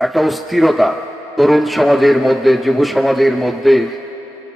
একটা অস্থিরতা। তরুণ সমাজের মধ্যে, যুব সমাজের মধ্যে,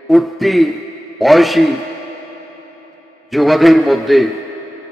উঠতি বয়সী যুবদের মধ্যে,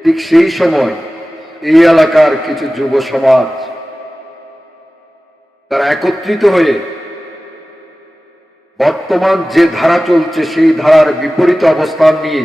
ঠিক সেই সময় এই এলাকার কিছু যুব সমাজ তারা একত্রিত হয়ে বর্তমান যে ধারা চলছে, সেই ধারার বিপরীত অবস্থান নিয়ে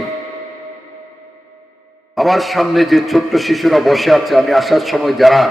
আমার সামনে যে ছোট্ট শিশুরা বসে আছে, আমি আসার সময় যারা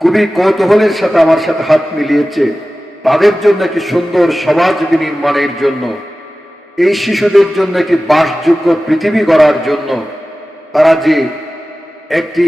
খুবই কৌতূহলের সাথে আমার সাথে হাত মিলিয়েছে। তাদের জন্য একটি সুন্দর সমাজ বিনির্মাণের জন্য, এই শিশুদের জন্য একটি বাসযোগ্য পৃথিবী গড়ার জন্য, তারা যে একটি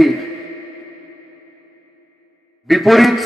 বিপরীত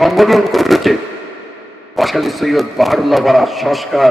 সংগঠন করেছে। বাসালি সৈয়দ বাহারুল্লাহ সংস্কার,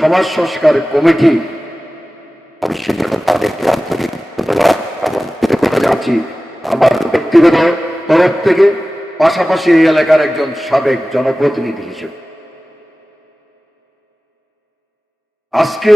সমাজ সংস্কার কমিটি যাচ্ছি আমার ব্যক্তিগত তরফ থেকে পাশাপাশি এই এলাকার একজন সাবেক জনপ্রতিনিধি হিসেবে। আজকে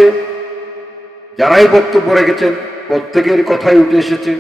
যারাই বক্তব্য রেখেছেন, প্রত্যেকের কথাই উঠে এসেছে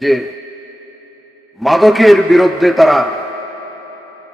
যে মাদকের বিরুদ্ধে তারা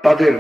তাদের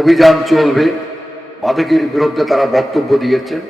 অভিযান চলবে। মাদকের বিরুদ্ধে তারা বক্তব্য দিয়েছেন।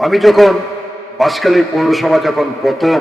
আমি যখন বাঁশখালী পৌরসভা যখন প্রথম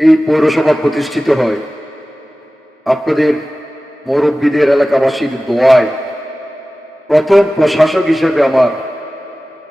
এই পৌরসভা প্রতিষ্ঠিত হয়, আপনাদের মুরব্বীদের, এলাকাবাসীর দোয়ায় প্রথম প্রশাসক হিসেবে আমার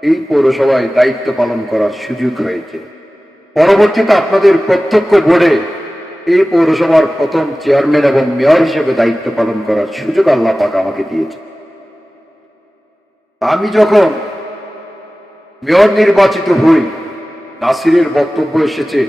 এই পৌরসভায় দায়িত্ব পালন করার সুযোগ হয়েছে। পরবর্তীতে আপনাদের প্রত্যক্ষ বোর্ডে এই পৌরসভার প্রথম চেয়ারম্যান এবং মেয়র হিসেবে দায়িত্ব পালন করার সুযোগ আল্লাহ পাক আমাকে দিয়েছে আমি যখন মেয়র নির্বাচিত হই। নাসিরের বক্তব্য এসেছে।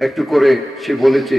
একটু করে সে বলেছে,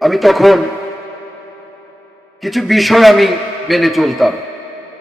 আমি তখন কিছু বিষয় আমি মেনে চলতাম।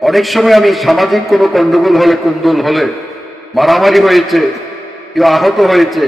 অনেক সময় আমি সামাজিক কোনো গন্ডগোল হলে, কুন্দল হলে, মারামারি হয়েছে, কেউ আহত হয়েছে,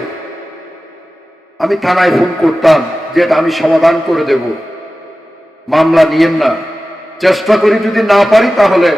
আমি থানায় ফোন করতাম যে আমি সমাধান করে দেব। মামলা নিয়েন না। চেষ্টা করি যদি না পারি তাহলে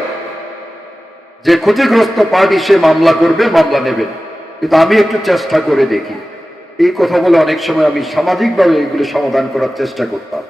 যে ক্ষতিগ্রস্ত পার্টি সে মামলা করবে, মামলা নেবে। কিন্তু আমি একটু চেষ্টা করে দেখি। এই কথা বলে অনেক সময় আমি সামাজিকভাবে এগুলো সমাধান করার চেষ্টা করতাম।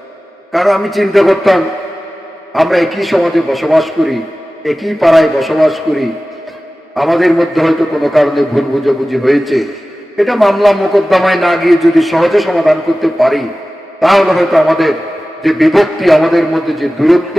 কারণ আমি চিন্তা করতাম, আমরা একই সমাজে বসবাস করি, একই পাড়ায় বসবাস করি, আমাদের মধ্যে হয়তো কোনো কারণে ভুল বুঝাবুঝি হয়েছে। এটা মামলা মোকদ্দমায় না গিয়ে যদি সহজে সমাধান করতে পারি, তাহলে হয়তো আমাদের যে বিভক্তি, আমাদের মধ্যে যে দূরত্ব,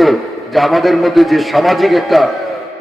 যে আমাদের মধ্যে যে সামাজিক একটা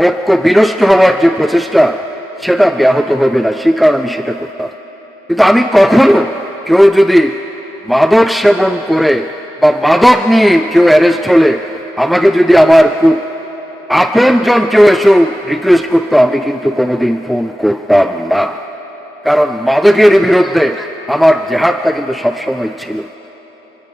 ঐক্য বিনষ্ট হওয়ার যে প্রচেষ্টা, সেটা ব্যাহত হবে না। সেই কারণে আমি সেটা করতাম। কিন্তু আমি কখনো কেউ যদি মাদক সেবন করে বা মাদক নিয়ে কেউ অ্যারেস্ট হলে, আমাকে যদি আমার খুব আপন জন কেউ এসেও রিকোয়েস্ট করতো, আমি কিন্তু কোনোদিন ফোন করতাম না। কারণ মাদকের বিরুদ্ধে আমার জেহাদটা কিন্তু সবসময় ছিল।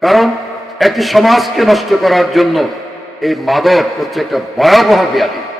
কারণ একটি সমাজকে নষ্ট করার জন্য এই মাদক হচ্ছে একটা ভয়াবহ ব্যাধি।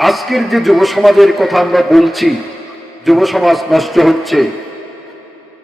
আজকের যে যুব সমাজের কথা আমরা বলছি, যুব সমাজ নষ্ট হচ্ছে,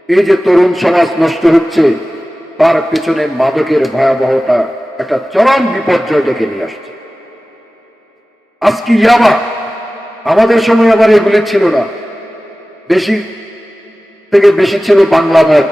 এই যে তরুণ সমাজ নষ্ট হচ্ছে, তার পেছনে মাদকের ভয়াবহতা একটা চরম বিপর্যয় ডেকে নিয়ে আসছে। আজকে ইয়াবা, আমাদের সময় আবার এগুলি ছিল না। বেশি থেকে বেশি ছিল বাংলা মদ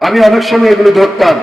আমি অনেক সময় এগুলো ধরতাম।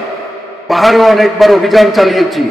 পাহাড়েও অনেকবার অভিযান চালিয়েছি।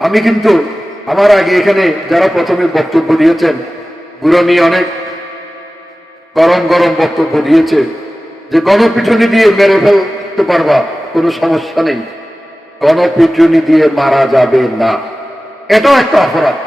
আমি কিন্তু আমার আগে এখানে যারা প্রথমে বক্তব্য দিয়েছেন গুরমি অনেক গরম গরম বক্তব্য দিয়েছে, যে গণপিটুনি দিয়ে মেরে ফেলতে পারবা, কোনো সমস্যা নেই। গণপিটুনি দিয়ে মারা যাবে না। এটাও একটা অপরাধ।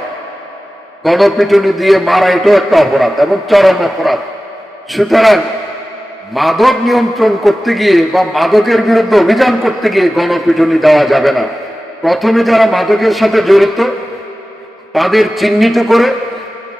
গণপিটুনি দিয়ে মারা এটাও একটা অপরাধ এবং চরম অপরাধ। সুতরাং মাদক নিয়ন্ত্রণ করতে গিয়ে বা মাদকের বিরুদ্ধে অভিযান করতে গিয়ে গণপিটুনি দেওয়া যাবে না। প্রথমে যারা মাদকের সাথে জড়িত তাদের চিহ্নিত করে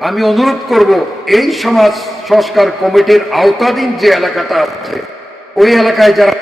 আমি অনুরোধ করব, এই সমাজ সংস্কার কমিটির আওতাধীন যে এলাকাটা আছে, ওই এলাকায় যারা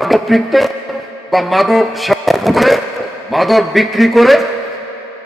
মাদকপৃক্ত বা মাদক করে, মাদক বিক্রি করে,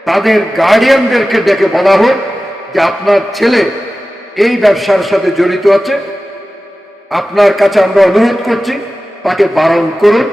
তাদের গার্ডিয়ানদেরকে ডেকে বলা হোক যে আপনার ছেলে এই ব্যবসার সাথে জড়িত আছে, আপনার কাছে আমরা অনুরোধ করছি, তাকে বারণ করুন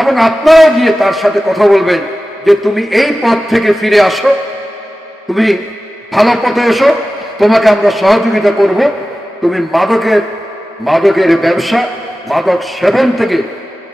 এবং আপনারাও গিয়ে তার সাথে কথা বলবেন যে তুমি এই পথ থেকে ফিরে আসো। তুমি ভালো পথে এসো, তোমাকে আমরা সহযোগিতা করব। তুমি মাদকের মাদকের ব্যবসা, মাদক সেবন থেকে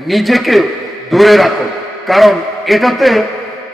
নিজেকে দূরে রাখো। কারণ এটাতে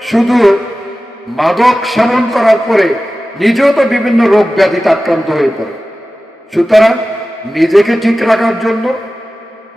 শুধু মাদক সেবন করার পরে নিজেও তো বিভিন্ন রোগ ব্যাধিতে আক্রান্ত হয়ে পড়ে। সুতরাং নিজেকে ঠিক রাখার জন্য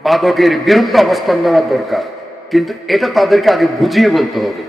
মাদকের বিরুদ্ধে অবস্থান নেওয়া দরকার। কিন্তু এটা তাদেরকে আগে বুঝিয়ে বলতে হবে।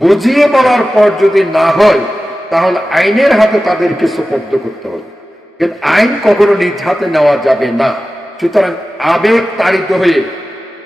বুঝিয়ে বলার পর যদি না হয় তাহলে আইনের হাতে তাদেরকে সুপর্দ করতে হবে। কিন্তু আইন কখনো নিজ হাতে নেওয়া যাবে না। সুতরাং আবেগ তাড়িত হয়ে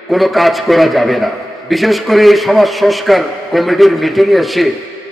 কোনো কাজ করা যাবে না। বিশেষ করে এই সমাজ সংস্কার কমিটির মিটিং এসে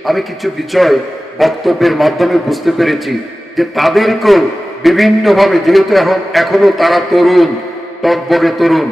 আমি কিছু বিষয় বক্তব্যের মাধ্যমে বুঝতে পেরেছি যে তাদেরকেও বিভিন্নভাবে, যেহেতু এখন এখনও তারা তরুণ, টকবগে তরুণ,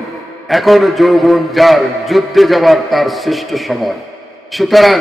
এখনও যৌবন যার, যুদ্ধে যাওয়ার তার শ্রেষ্ঠ সময়। সুতরাং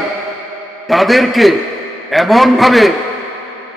তাদেরকে এমনভাবে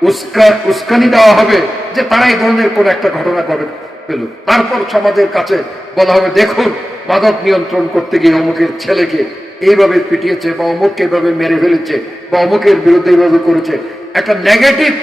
উস্কা, উস্কানি দেওয়া হবে যে তারা এই ধরনের কোন একটা ঘটনা করে পেল। তারপর সমাজের কাছে বলা হবে, দেখুন, মাদক নিয়ন্ত্রণ করতে গিয়ে অমুকের ছেলেকে এইভাবে পিটিয়েছে বা অমুককে এইভাবে মেরে ফেলেছে বা অমুকের বিরুদ্ধে এইভাবে করেছে। একটা নেগেটিভ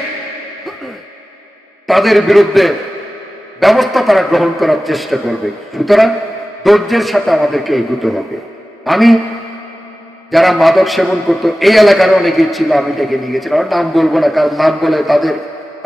তাদের বিরুদ্ধে ব্যবস্থা তারা গ্রহণ করার চেষ্টা করবে। সুতরাং ধৈর্যের সাথে আমাদেরকে এগুতে হবে। আমি যারা মাদক সেবন করতো, এই এলাকার অনেকেই ছিল, আমি ডেকে নিয়ে গেছিলাম। নাম বলব না, কারণ নাম বলে তাদের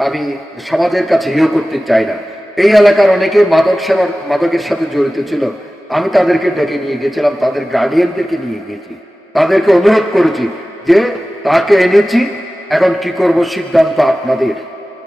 আমি সমাজের কাছে হিও করতে চাই না। এই এলাকার অনেকে মাদক সেবন, মাদকের সাথে জড়িত ছিল। আমি তাদেরকে ডেকে নিয়ে গেছিলাম, তাদের গার্ডিয়ানদেরকে নিয়ে গিয়েছি তাদেরকে অনুরোধ করেছি যে, তাকে এনেছি, এখন কি করব সিদ্ধান্ত আপনাদের?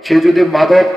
সে যদি মাদক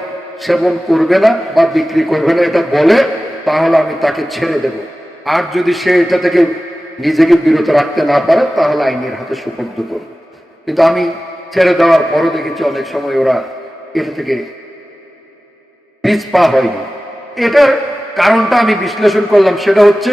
সেবন করবে না বা বিক্রি করবে না, এটা বলে, তাহলে আমি তাকে ছেড়ে দেব। আর যদি সে এটা থেকে নিজেকে বিরত রাখতে না পারে, তাহলে আইনের হাতে সুপর্দ করব। কিন্তু আমি ছেড়ে দেওয়ার পরও দেখেছি অনেক সময় ওরা এটা থেকে পিছ পা হয়নি। এটার কারণটা আমি বিশ্লেষণ করলাম, সেটা হচ্ছে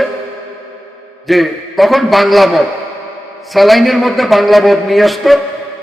যে তখন বাংলা মদ, স্যালাইনের মধ্যে বাংলা মদ নিয়ে আসতো,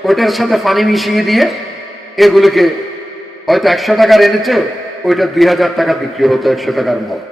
ওইটার সাথে পানি মিশিয়ে দিয়ে এগুলোকে হয়তো একশো টাকার এনেছে, ওইটা দুই হাজার টাকা বিক্রি হতো একশো টাকার মদ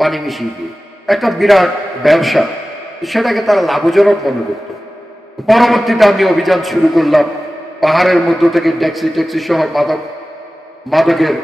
পানি মিশিয়ে দিয়ে। একটা বিরাট ব্যবসা। সেটাকে তারা লাভজনক মনে করত। পরবর্তীতে আমি অভিযান শুরু করলাম। পাহাড়ের মধ্য থেকে ট্যাক্সি ট্যাক্সি সহ মাদক, মাদকের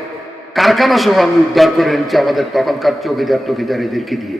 কারখানা সহ আমি উদ্ধার করে এনেছি আমাদের তখনকার চৌকিদার টকিদার এদেরকে দিয়ে।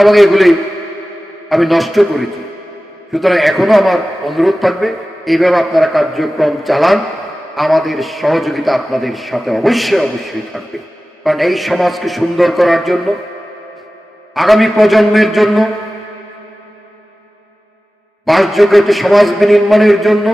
এবং এগুলি আমি নষ্ট করেছি। সুতরাং এখনও আমার অনুরোধ থাকবে, এইভাবে আপনারা কার্যক্রম চালান। আমাদের সহযোগিতা আপনাদের সাথে অবশ্যই অবশ্যই থাকবে। কারণ এই সমাজকে সুন্দর করার জন্য, আগামী প্রজন্মের জন্য বাসযোগ্য একটি সমাজ বিনির্মাণের জন্য,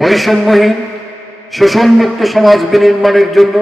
বৈষম্যহীন, শোষণমুক্ত সমাজ বিনির্মাণের জন্য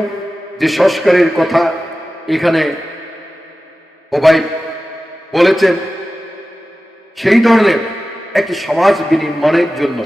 যে সংস্কারের কথা এখানে ওবাই বলেছেন, সেই ধরনের একটি সমাজ বিনির্মাণের জন্য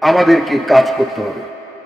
আমাদেরকে কাজ করতে হবে।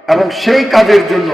এবং সেই কাজের জন্য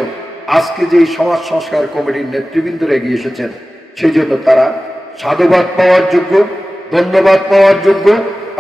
আজকে যে সমাজ সংস্কার কমিটির নেতৃবৃন্দরা এগিয়ে এসেছেন, সেই জন্য তারা সাধুবাদ পাওয়ার যোগ্য, ধন্যবাদ পাওয়ার যোগ্য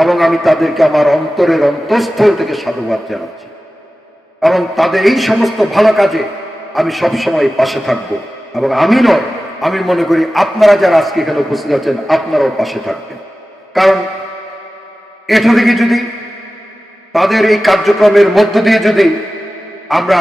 এবং আমি তাদেরকে আমার অন্তরের অন্তঃস্থল থেকে সাধুবাদ জানাচ্ছি। এবং তাদের এই সমস্ত ভালো কাজে আমি সব সময় পাশে থাকব। এবং আমি নয়, আমি মনে করি আপনারা যারা আজকে এখানে উপস্থিত আছেন, আপনারাও পাশে থাকবেন। কারণ এটা থেকে যদি তাদের এই কার্যক্রমের মধ্য দিয়ে যদি আমরা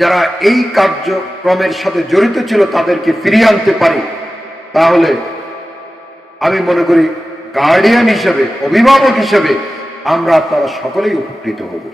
যারা এই কার্যক্রমের সাথে জড়িত ছিল তাদেরকে ফিরিয়ে আনতে পারি, তাহলে আমি মনে করি গার্ডিয়ান হিসেবে, অভিভাবক হিসেবে আমরা আপনারা সকলেই উপকৃত হব।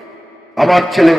আমার ছেলে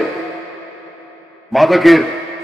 মাদকের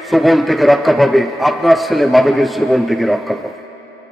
সবল থেকে রক্ষা পাবে, আপনার ছেলে মাদকের সবল থেকে রক্ষা পাবে।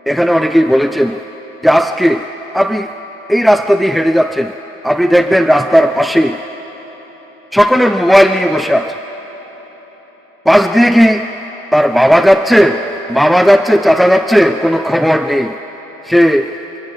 এখানে অনেকেই বলেছেন যে আজকে আপনি এই রাস্তা দিয়ে হেঁটে যাচ্ছেন, আপনি দেখবেন রাস্তার পাশে সকলে মোবাইল নিয়ে বসে আছে। পাশ দিয়ে কি তার বাবা যাচ্ছে, মামা যাচ্ছে, চাচা যাচ্ছে, কোনো খবর নেই। সে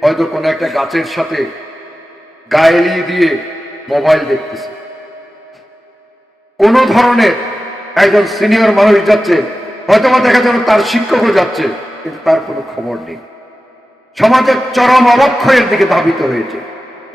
হয়তো কোনো একটা গাছের সাথে গায়েলি দিয়ে মোবাইল দেখতেছে। কোন ধরনের একজন সিনিয়র মানুষ যাচ্ছে হয়তো দেখা যাবে তার শিক্ষকও যাচ্ছে, কিন্তু তার কোনো খবর নেই। সমাজের চরম অবক্ষয়ের দিকে ধাবিত হয়েছে।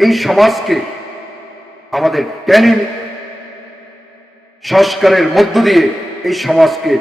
এই সমাজকে আমাদের টেনে সংস্কারের মধ্য দিয়ে এই সমাজকে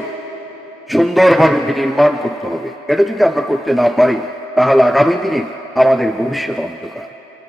সুন্দরভাবে বিনির্মাণ করতে হবে। এটা যদি আমরা করতে না পারি, তাহলে আগামী দিনে আমাদের ভবিষ্যৎ অন্ধকার।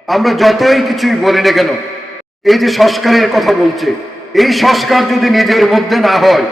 আমরা যতই কিছুই বলি না কেন, এই যে সংস্কারের কথা বলছে, এই সংস্কার যদি নিজের মধ্যে না হয়,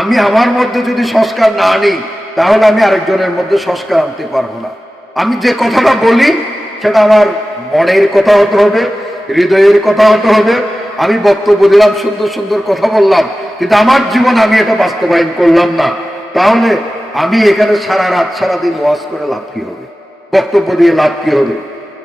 আমি আমার মধ্যে যদি সংস্কার না আনি তাহলে আমি আরেকজনের মধ্যে সংস্কার আনতে পারব না। আমি যে কথাটা বলি, সেটা আমার মনের কথা হতে হবে, হৃদয়ের কথা হতে হবে। আমি বক্তব্য দিলাম, সুন্দর সুন্দর কথা বললাম, কিন্তু আমার জীবন আমি এটা বাস্তবায়ন করলাম না। তাহলে আমি এখানে সারা রাত সারা দিন ওয়াজ করে লাভ কি হবে? বক্তব্য দিয়ে লাভ কি হবে?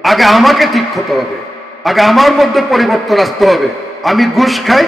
আগে আমাকে ঠিক হতে হবে। আগে আমার মধ্যে পরিবর্তন আসতে হবে। আমি ঘুষ খাই,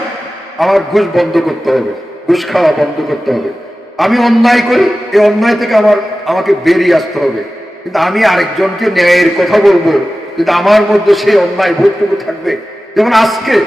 আমার ঘুষ বন্ধ করতে হবে। ঘুষ খাওয়া বন্ধ করতে হবে। আমি অন্যায় করি, এই অন্যায় থেকে আমার, আমাকে বেরিয়ে আসতে হবে। কিন্তু আমি আরেকজনকে ন্যায়ের কথা বলব। কিন্তু আমার মধ্যে সেই অন্যায় ভোটটুকু থাকবে। যেমন আজকে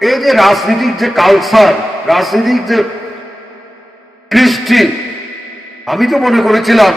এই যে রাজনীতির যে কালচার রাজনীতির যে কৃষ্টি, আমি তো মনে করেছিলাম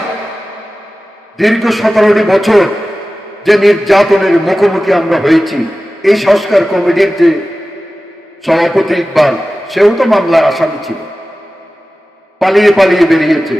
দীর্ঘ সতেরোটি বছর যে নির্যাতনের মুখোমুখি আমরা হয়েছি, এই সংস্কার কমিটির যে সভাপতি ইকবাল, সেও তো মামলার আসামি ছিল। পালিয়ে পালিয়ে বেরিয়েছে।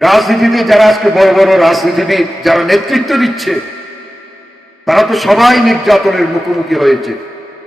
রাজনীতিতে যারা আজকে বড় বড় রাজনীতিবিদ যারা নেতৃত্ব দিচ্ছে, তারা তো সবাই নির্যাতনের মুখোমুখি হয়েছে।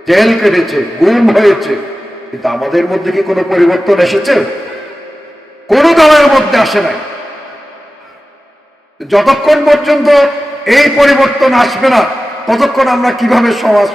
জেল কেটেছে, গুম হয়েছে। কিন্তু আমাদের মধ্যে কি কোনো পরিবর্তন এসেছে? কোন দলের মধ্যে আসে নাই। যতক্ষণ পর্যন্ত এই পরিবর্তন আসবে না, ততক্ষণ আমরা কীভাবে সমাজ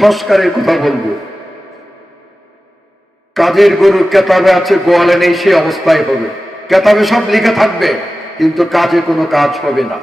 সংস্কারের কথা বলব? কাজের গরু কেতাবে আছে, গোয়ালে নেই সে অবস্থায় হবে। কেতাবে সব লিখে থাকবে, কিন্তু কাজে কোনো কাজ হবে না।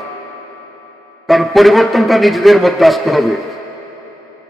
কারণ পরিবর্তনটা নিজেদের মধ্যে আসতে হবে।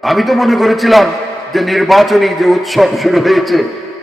আমি তো মনে করেছিলাম যে নির্বাচনী যে উৎসব শুরু হয়েছে,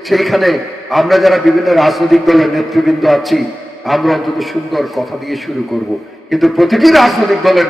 সেইখানে আমরা যারা বিভিন্ন রাজনৈতিক দলের নেতৃবৃন্দ আছি আমরা অন্তত সুন্দর কথা দিয়ে শুরু করব। কিন্তু প্রতিটি রাজনৈতিক দলের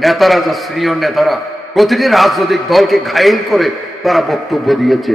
নেতারা যা সিনিয়র নেতারা, প্রতিটি রাজনৈতিক দলকে ঘায়েল করে তারা বক্তব্য দিয়েছে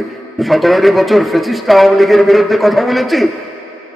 সতেরোটি বছর ফেসিস্ট আওয়ামী লীগের বিরুদ্ধে কথা বলেছি,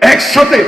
একসাথে,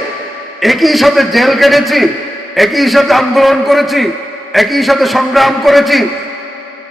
একই সাথে জেল কেটেছি, একই সাথে আন্দোলন করেছি, একই সাথে সংগ্রাম করেছি,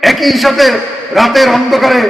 একই সাথে রাতের অন্ধকারে,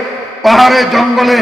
পাহাড়ে, জঙ্গলে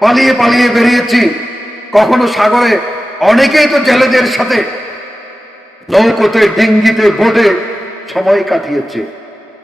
পালিয়ে পালিয়ে বেরিয়েছি কখনো সাগরে অনেকেই তো জেলেদের সাথে নৌকোতে, ডিঙ্গিতে, বোটে সময় কাটিয়েছে।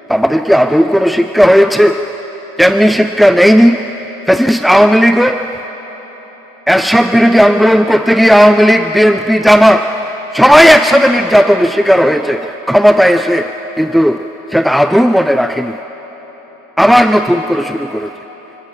আমাদের কি আদৌ কোনো শিক্ষা হয়েছে? যেমনি শিক্ষা নেইনি। ফ্যাসিস্ট আওয়ামী লীগও এরশাদ বিরোধী আন্দোলন করতে গিয়ে আওয়ামী লীগ, বিএনপি, জামাত সবাই একসাথে নির্যাতনের শিকার হয়েছে। ক্ষমতায় এসে কিন্তু সেটা আদৌ মনে রাখেনি। আবার নতুন করে শুরু করেছে।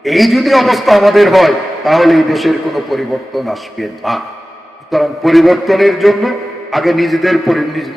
এই যদি অবস্থা আমাদের হয়, তাহলে এই দেশের কোনো পরিবর্তন আসবে না। সুতরাং পরিবর্তনের জন্য আগে নিজেদের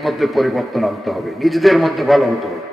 মধ্যে পরিবর্তন আনতে হবে, নিজেদের মধ্যে ভালো হতে হবে।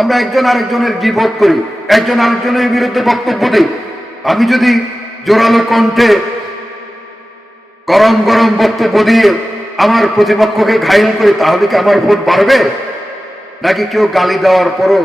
আমরা একজন আরেকজনের বিপদ করি, একজন আরেকজনের বিরুদ্ধে বক্তব্য দিই। আমি যদি জোরালো কণ্ঠে গরম গরম বক্তব্য দিয়ে আমার প্রতিপক্ষকে ঘাইল করি, তাহলে কি আমার ভোট বাড়বে? নাকি কেউ গালি দেওয়ার পরও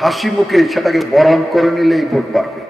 হাসি মুখে সেটাকে বরণ করে নিলেই ভোট বাড়বে?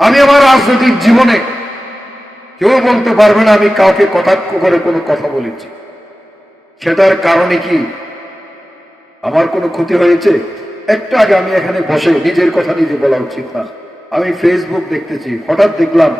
আমি আমার রাজনৈতিক জীবনে কেউ বলতে পারবে না আমি কাউকে কটাক্ষ করে কোনো কথা বলেছি। সেটার কারণে কি আমার কোনো ক্ষতি হয়েছে? একটা আগে আমি এখানে বসে নিজের কথা নিজে বলা উচিত না। আমি ফেসবুক দেখতেছি, হঠাৎ দেখলাম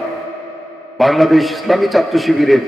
বাংলাদেশ ইসলামী ছাত্র শিবিরের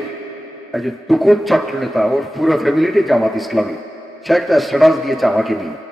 একজন টুকুর ছাত্র নেতা, ওর পুরো ফ্যামিলিটি জামাত ইসলামী। সে একটা স্ট্যাটাস দিয়েছে আমাকে নিয়ে।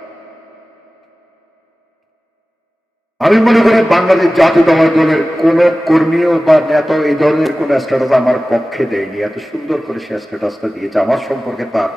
আমি মনে করি বাংলাদেশ জাতীয়তাবাদী দলের কোন কর্মীও বা নেতা এই ধরনের কোন স্ট্যাটাস আমার পক্ষে দেয়নি। এত সুন্দর করে সে স্ট্যাটাসটা দিয়েছে। আমার সম্পর্কে তার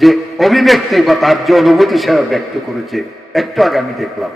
যে অভিব্যক্তি বা তার যে অনুভূতি সে ব্যক্ত করেছে, একটু আগে আমি দেখলাম।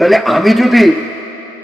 তাহলে আমি যদি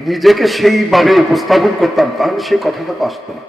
নিজেকে সেইভাবে উপস্থাপন করতাম, তাহলে সেই কথাটা তো আসতো না।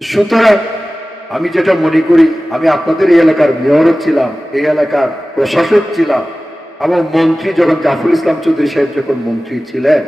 সুতরাং আমি যেটা মনে করি, আমি আপনাদের এই এলাকার মেয়রও ছিলাম, এই এলাকার প্রশাসক ছিলাম এবং মন্ত্রী যখন জাফর ইসলাম চৌধুরী সাহেব যখন মন্ত্রী ছিলেন,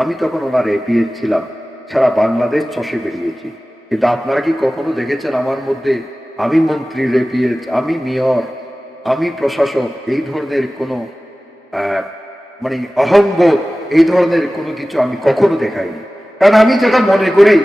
আমি তখন ওনার এপিএ ছিলাম। সারা বাংলাদেশ চষে বেরিয়েছি। কিন্তু আপনারা কি কখনো দেখেছেন আমার মধ্যে, আমি মন্ত্রী রেপিএচ আমি মেয়র, আমি প্রশাসক, এই ধরনের কোনো মানে অহংবোধ এই ধরনের কোনো কিছু আমি কখনো দেখাইনি। কারণ আমি যেটা মনে করি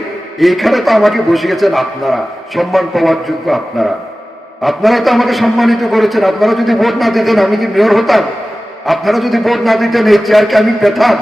এইখানে তো আমাকে বসিয়েছেন আপনারা, সম্মান পাওয়ার যোগ্য আপনারা। আপনারা তো আমাকে সম্মানিত করেছেন। আপনারা যদি ভোট না দিতেন, আমি কি মেয়র হতাম? আপনারা যদি ভোট না দিতেন, এই চেয়ারকে আমি পেতাম।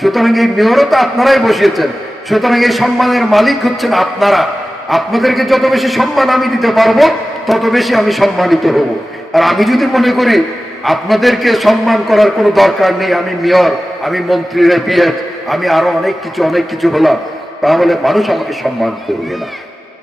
সুতরাং এই মেয়রও তো আপনারাই বসিয়েছেন। সুতরাং এই সম্মানের মালিক হচ্ছেন আপনারা। আপনাদেরকে যত বেশি সম্মান আমি দিতে পারব, তত বেশি আমি সম্মানিত হব। আর আমি যদি মনে করি, আপনাদেরকে সম্মান করার কোনো দরকার নেই, আমি মেয়র, আমি মন্ত্রীর পিএস আমি আরও অনেক কিছু অনেক কিছু হলাম, তাহলে মানুষ আমাকে সম্মান করবে না।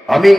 আমি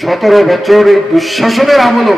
সতেরো বছর এই দুঃশাসনের আমলও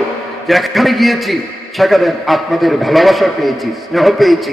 যেখানে গিয়েছি, সেখানে আপনাদের ভালোবাসা পেয়েছি, স্নেহ পেয়েছি,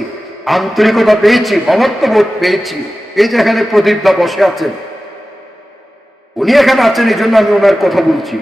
আন্তরিকতা পেয়েছি, মমত্ববোধ পেয়েছি। এই যেখানে প্রদীপদা বসে আছেন, উনি এখানে আছেন, এই জন্য আমি ওনার কথা বলছি।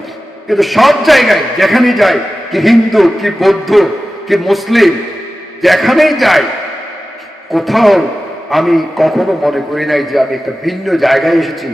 কিন্তু সব জায়গায় যেখানে যাই কি হিন্দু, কি বৌদ্ধ, কি মুসলিম, যেখানেই যাই কোথাও আমি কখনো মনে করি নাই যে আমি একটা ভিন্ন জায়গায় এসেছি,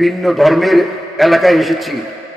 ভিন্ন ধর্মের এলাকায় এসেছি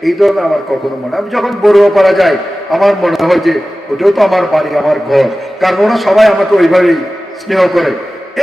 এই ধরনের আমার কখনো মনে আমি যখন বড়ুয়াপাড়া যাই, আমার মনে হয় যে ওটাও তো আমার বাড়ি, আমার ঘর। কারণ ওরা সবাই আমাকে ওইভাবেই স্নেহ করে।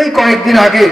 এই কয়েকদিন আগে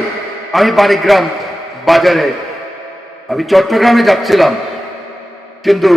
আমি বাড়িগ্রাম বাজারে আমি চট্টগ্রামে যাচ্ছিলাম। কিন্তু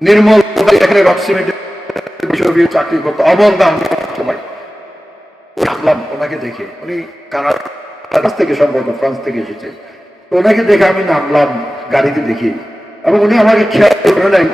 নির্মল এখানে রক্সিমেন্টের বিষয় চাকরি করতো, অমল দাম আসলাম ওনাকে দেখে। উনি কানাডা থেকে সম্ভবত ফ্রান্স থেকে এসেছে। ওনাকে দেখে আমি নামলাম, গাড়িতে দেখি। এবং উনি আমাকে খেয়াল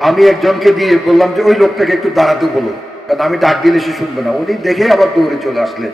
আমি একজনকে দিয়ে বললাম যে, ওই লোকটাকে একটু দাঁড়াতে বলো। কারণ আমি ডাক দিলে সে শুনবে না। উনি দেখে আবার দৌড়ে চলে আসলেন।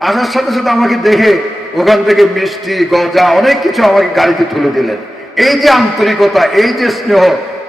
আসার সাথে সাথে আমাকে দেখে ওখান থেকে মিষ্টি, গজা, অনেক কিছু আমাকে গাড়িতে তুলে দিলেন। এই যে আন্তরিকতা, এই যে স্নেহ,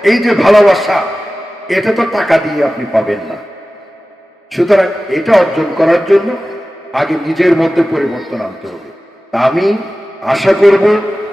এই যে ভালোবাসা, এটা তো টাকা দিয়ে আপনি পাবেন না। সুতরাং এটা অর্জন করার জন্য আগে নিজের মধ্যে পরিবর্তন আনতে হবে। আমি আশা করব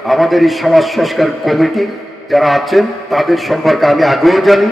আমাদের এই সমাজ সংস্কার কমিটি যারা আছেন, তাদের সম্পর্কে আমি আগেও জানি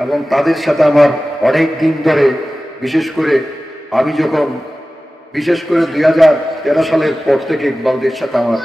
এবং তাদের সাথে আমার অনেক দিন ধরে বিশেষ করে আমি যখন, বিশেষ করে দুই হাজার তেরো সালের পর থেকে ইকবালদের সাথে আমার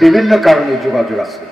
বিভিন্ন কারণে যোগাযোগ আছে।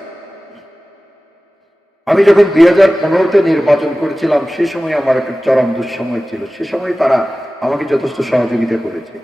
আমি যখন দুই হাজার পনেরোতে নির্বাচন করেছিলাম, সে সময় আমার একটা চরম দুঃসময় ছিল। সে সময় তারা আমাকে যথেষ্ট সহযোগিতা করেছে।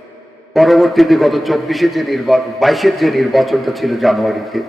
পরবর্তীতে গত চব্বিশে যে নির্বাচন বাইশের যে নির্বাচনটা ছিল জানুয়ারিতে,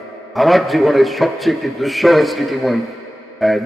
আমার জীবনের সবচেয়ে একটি দুঃসহ স্মৃতিময়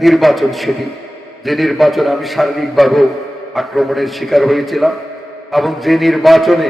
নির্বাচন সেটি। যে নির্বাচনে আমি শারীরিকভাবেও আক্রমণের শিকার হয়েছিলাম এবং যে নির্বাচনে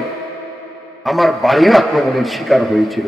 আমার বাড়িও আক্রমণের শিকার হয়েছিল,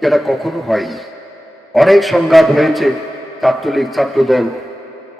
যেটা কখনো হয়নি। অনেক সংঘাত হয়েছে ছাত্রলীগ ছাত্রদল।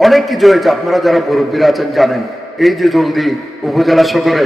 অনেক কিছু হয়েছে, আপনারা যারা মুরব্বীরা আছেন জানেন। এই যে জলদি উপজেলা সদরে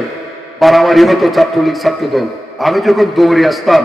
মারামারি হতো ছাত্রলীগ ছাত্রদল। আমি যখন দৌড়ে আসতাম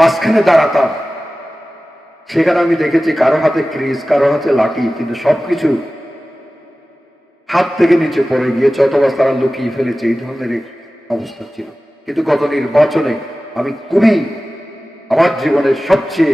মাঝখানে দাঁড়াতাম, সেখানে আমি দেখেছি কারও হাতে ক্রিজ, কারও হাতে লাঠি, কিন্তু সবকিছু হাত থেকে নিচে পড়ে গিয়েছে, অথবা তারা লুকিয়ে ফেলেছে, এই ধরনের অবস্থা ছিল। কিন্তু গত নির্বাচনে আমি খুবই আমার জীবনের সবচেয়ে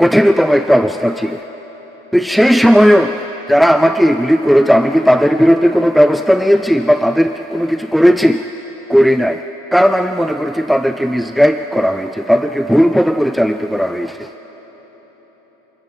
কঠিনতম একটা অবস্থা ছিল। তো সেই সময়ও যারা আমাকে এগুলি করেছে, আমি কি তাদের বিরুদ্ধে কোনো ব্যবস্থা নিয়েছি বা তাদের কোনো কিছু করেছি? করি নাই। কারণ আমি মনে করেছি তাদেরকে মিসগাইড করা হয়েছে, তাদেরকে ভুল পথে পরিচালিত করা হয়েছে।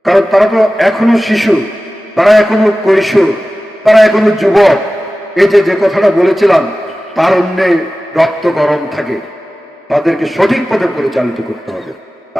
কারণ তারা তো এখনও শিশু, তারা এখনও কৈশোর, তারা এখনও যুবক। এই যে যে কথাটা বলেছিলাম, তার অন্যে রক্ত গরম থাকে। তাদেরকে সঠিক পথে পরিচালিত করতে হবে।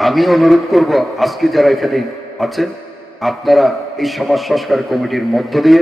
আমি অনুরোধ করব, আজকে যারা এখানে আছেন আপনারা এই সমাজ সংস্কার কমিটির মধ্য দিয়ে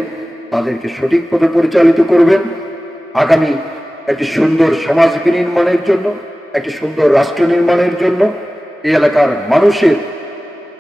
তাদেরকে সঠিক পথে পরিচালিত করবেন। আগামী একটি সুন্দর সমাজ বিনির্মাণের জন্য, একটি সুন্দর রাষ্ট্র নির্মাণের জন্য, এই এলাকার মানুষের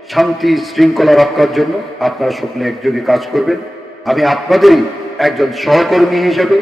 শান্তি শৃঙ্খলা রক্ষার জন্য আপনারা সকলে একযোগে কাজ করবেন। আমি আপনাদেরই একজন সহকর্মী হিসেবে,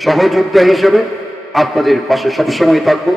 সহযোদ্ধা হিসেবে আপনাদের পাশে সবসময় থাকব।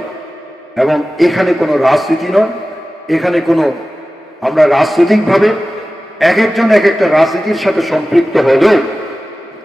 এবং এখানে কোনো রাজনীতি নয়, এখানে কোনো আমরা রাজনৈতিকভাবে এক একজন এক একটা রাজনীতির সাথে সম্পৃক্ত হলেও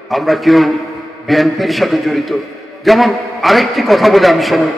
আমরা কেউ বিএনপির সাথে জড়িত। যেমন আরেকটি কথা বলে আমি সময়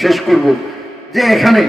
শেষ করব, যে এখানে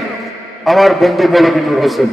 আমার বন্ধু মৌলবিনুর হোসেন,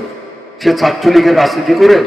সে ছাত্রলীগের রাজনীতি করে,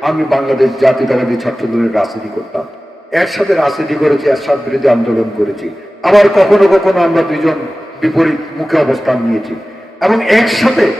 আমি বাংলাদেশ জাতীয়তাবাদী ছাত্র দলের রাজনীতি করতাম। একসাথে রাজনীতি করেছি, একসাথে বিরোধী আন্দোলন করেছি। আবার কখনো কখনো আমরা দুজন বিপরীত মুখে অবস্থান নিয়েছি। এবং একসাথে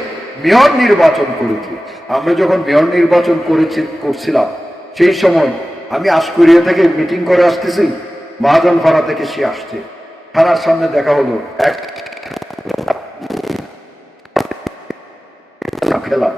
মেয়র নির্বাচন করেছি। আমরা যখন মেয়র নির্বাচন করেছি, করছিলাম, সেই সময় আমি আশকুরিয়া থেকে মিটিং করে আসতেছি, মহাজন ভাড়া থেকে সে আসছে। থানার সামনে দেখা হলো, এক খেলা।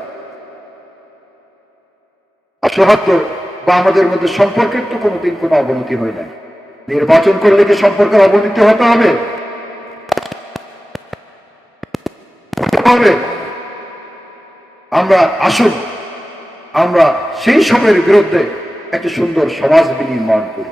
বা আমাদের মধ্যে সম্পর্কের তো কোনোদিন কোনো অবনতি হয় নাই। নির্বাচন করলে কি সম্পর্কের অবনতি হতে হবে? হবে আমরা আসুন, আমরা সেই সবের বিরুদ্ধে একটি সুন্দর সমাজ বিনির্মাণ করি।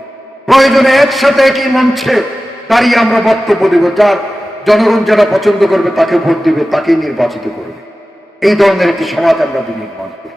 প্রয়োজনে একসাথে একই মঞ্চে দাঁড়িয়ে আমরা বক্তব্য দেব, যার জনগণ যারা পছন্দ করবে তাকে ভোট দিবে, তাকেই নির্বাচিত করবে। এই ধরনের একটি সমাজ আমরা বিনির্মাণ করি।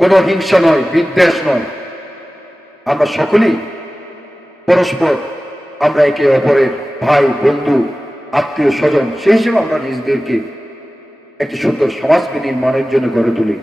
কোনো হিংসা নয়, বিদ্বেষ নয়। আমরা সকলেই পরস্পর আমরা একে অপরের ভাই, বন্ধু, আত্মীয়, স্বজন, সেই হিসেবে আমরা নিজেদেরকে একটি সুন্দর সমাজ বিনির্মাণের জন্য গড়ে তুলি।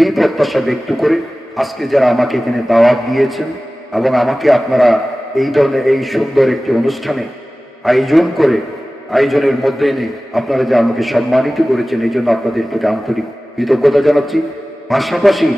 এই প্রত্যাশা ব্যক্ত করে আজকে যারা আমাকে এখানে দাওয়াত দিয়েছেন এবং আমাকে আপনারা এই ধরনের এই সুন্দর একটি অনুষ্ঠানে আয়োজন করে, আয়োজনের মধ্যে এনে আপনারা যে আমাকে সম্মানিত করেছেন, এই জন্য আপনাদের প্রতি আন্তরিক কৃতজ্ঞতা জানাচ্ছি। পাশাপাশি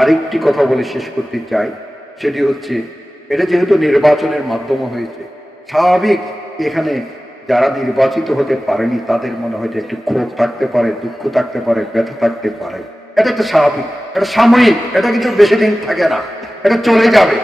আরেকটি কথা বলে শেষ করতে চাই, সেটি হচ্ছে, এটা যেহেতু নির্বাচনের মাধ্যমে হয়েছে, স্বাভাবিক এখানে যারা নির্বাচিত হতে পারেনি, তাদের মনে হয়তো একটু ক্ষোভ থাকতে পারে, দুঃখ থাকতে পারে, ব্যথা থাকতে পারে। এটা একটা স্বাভাবিক, এটা সাময়িক, এটা কিন্তু বেশি দিন থাকে না, এটা চলে যাবে।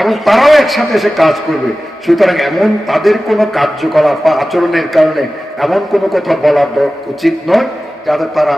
এবং তারাও একসাথে এসে কাজ করবে। সুতরাং এমন তাদের কোনো কার্যকলাপ বা আচরণের কারণে এমন কোনো কথা বলা উচিত নয়, যাতে তারা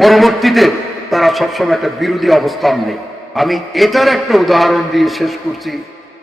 পরবর্তীতে তারা সবসময় একটা বিরোধী অবস্থান নেই আমি এটার একটা উদাহরণ দিয়ে শেষ করছি।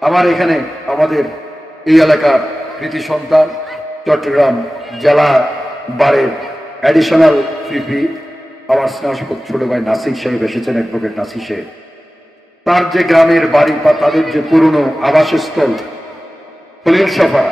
আমার এখানে আমাদের এই এলাকার কৃতি সন্তান চট্টগ্রাম জেলা বারের অ্যাডিশনাল সিপি আমার স্নাতক ছোট ভাই নাসির সাহেব এসেছেন অ্যাডভোকেট নাসির সাহেব। তার যে গ্রামের বাড়ি বা তাদের যে পুরনো আবাসস্থল, হলিল সফা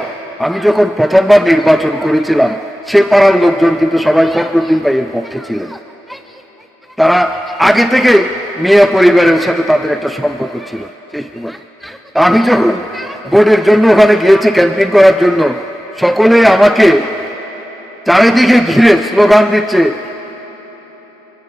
আমি যখন প্রথমবার নির্বাচন করেছিলাম, সে পাড়ার লোকজন কিন্তু সবাই ফখরুদ্দিন ভাইয়ের পক্ষে ছিলেন। তারা আগে থেকে মেয়ে পরিবারের সাথে তাদের একটা সম্পর্ক ছিল। সেই সময় আমি যখন বোর্ডের জন্য ওখানে গিয়েছি ক্যাম্পিং করার জন্য সকলে আমাকে চারিদিকে ঘিরে স্লোগান দিচ্ছে,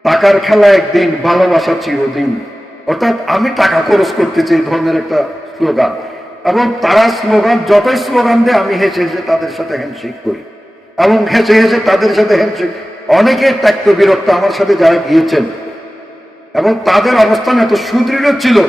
টাকার খেলা একদিন, ভালোবাসা চিরদিন। অর্থাৎ আমি টাকা খরচ করতেছি এই ধরনের একটা স্লোগান। এবং তারা স্লোগান, যতই স্লোগান দেয়, আমি হেসে হেসে তাদের সাথে হ্যান্ডশেক করি। এবং হেসে হেসে তাদের সাথে হ্যান্ডশেক অনেকে ত্যাক্ত বিরক্ত আমার সাথে যারা গিয়েছেন। এবং তাদের অবস্থান এত সুদৃঢ় ছিল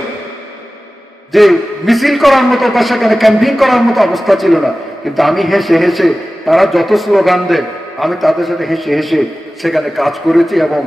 যে মিছিল করার মতো বা সেখানে ক্যাম্পিং করার মতো অবস্থা ছিল না। কিন্তু আমি হেসে হেসে, তারা যত স্লোগান দেয়, আমি তাদের সাথে হেসে হেসে সেখানে কাজ করেছি এবং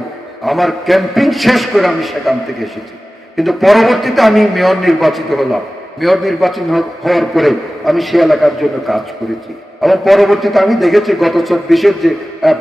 আমার ক্যাম্পিং শেষ করে আমি সেখান থেকে এসেছি। কিন্তু পরবর্তীতে আমি মেয়র নির্বাচিত হলাম। মেয়র নির্বাচন হওয়ার পরে আমি সে এলাকার জন্য কাজ করেছি। এবং পরবর্তীতে আমি দেখেছি গত চব্বিশের যে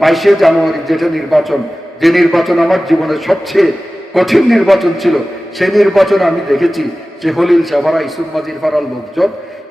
বাইশে জানুয়ারি যেটা নির্বাচন, যে নির্বাচন আমার জীবনের সবচেয়ে কঠিন নির্বাচন ছিল সেই নির্বাচন আমি দেখেছি যে হলিল সাভারা, ইসুফ পাড়ার লোকজন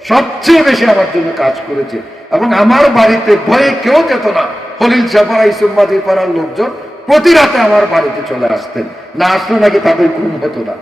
সবচেয়ে বেশি আমার জন্য কাজ করেছে। এবং আমার বাড়িতে ভয়ে কেউ যেত না, হলিল সাভারা, ইসুফ পাড়ার লোকজন প্রতি রাতে আমার বাড়িতে চলে আসতেন। না আসলে নাকি তাদের ঘুম হতো না।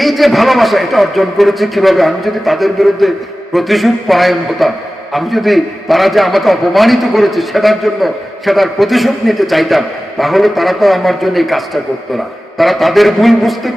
এই যে ভালোবাসা, এটা অর্জন করেছে কীভাবে? আমি যদি তাদের বিরুদ্ধে প্রতিশোধ পরায়ণ হতাম, আমি যদি তারা যে আমাকে অপমানিত করেছে সেটার জন্য, সেটার প্রতিশোধ নিতে চাইতাম, তাহলে তারা তো আমার জন্য এই কাজটা করতো না। তারা তাদের ভুল বুঝতে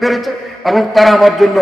পেরেছে এবং তারা আমার জন্য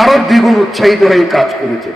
আরও দ্বিগুণ উৎসাহিত হয়ে কাজ করেছে।